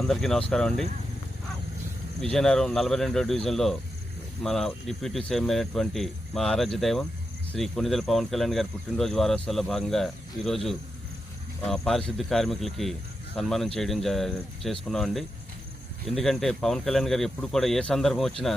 అందరికీ నమస్కారం అండి. విజయనగరం నలభై రెండో డివిజన్లో మన డిప్యూటీ సీఎం అయినటువంటి మా ఆరాధ్య దైవం శ్రీ కొనిదెల పవన్ కళ్యాణ్ గారి పుట్టినరోజు వారోత్సవాల్లో భాగంగా ఈరోజు పారిశుద్ధ్య కార్మికులకి సన్మానం చేయడం చేసుకున్నామండి. ఎందుకంటే పవన్ కళ్యాణ్ గారు ఎప్పుడు కూడా ఏ సందర్భం వచ్చినా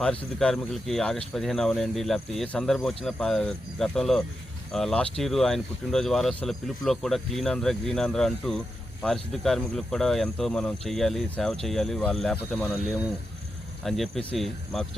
పారిశుద్ధ్య కార్మికులకి ఆగస్టు పదిహేను అవనండి లేకపోతే ఏ సందర్భం వచ్చినా గతంలో లాస్ట్ ఇయర్ ఆయన పుట్టినరోజు వారోత్సవాల పిలుపులో కూడా క్లీన్ ఆంధ్ర గ్రీన్ ఆంధ్ర అంటూ పారిశుద్ధ్య కార్మికులకు కూడా ఎంతో మనం చేయాలి సేవ చేయాలి వాళ్ళు లేకపోతే మనం లేము అని చెప్పేసి మాకు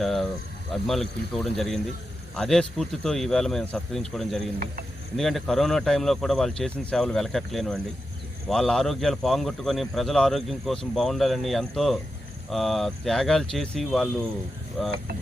అభిమానులకు పిలిపివ్వడం జరిగింది. అదే స్ఫూర్తితో ఈవేళ మేము సత్కరించుకోవడం జరిగింది. ఎందుకంటే కరోనా టైంలో కూడా వాళ్ళు చేసిన సేవలు వెలకట్టలేనివ్వండి వాళ్ళ ఆరోగ్యాలు పాంగొట్టుకొని ప్రజల ఆరోగ్యం కోసం బాగుండాలని ఎంతో త్యాగాలు చేసి వాళ్ళు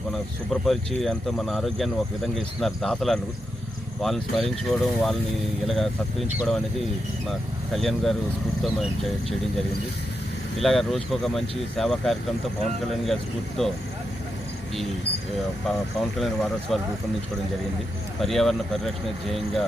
మన శుభ్రపరిచి ఎంతో మన ఆరోగ్యాన్ని ఒక విధంగా ఇస్తున్నారు దాతలను వాళ్ళని స్మరించుకోవడం వాళ్ళని ఇలాగ సత్కరించుకోవడం అనేది మా కళ్యాణ్ గారు స్ఫూర్తితో చేయడం జరిగింది. ఇలాగ రోజుకొక మంచి సేవా కార్యక్రమంతో పవన్ కళ్యాణ్ గారి స్ఫూర్తితో ఈ పవన్ కళ్యాణ్ వారోత్సవాలు రూపొందించుకోవడం జరిగింది. పర్యావరణ పరిరక్షణ ధ్యేయంగా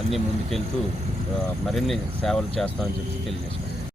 అన్నీ ముందుకెళ్తూ మరిన్ని సేవలు చేస్తామని చెప్పి తెలియజేసుకుంటాం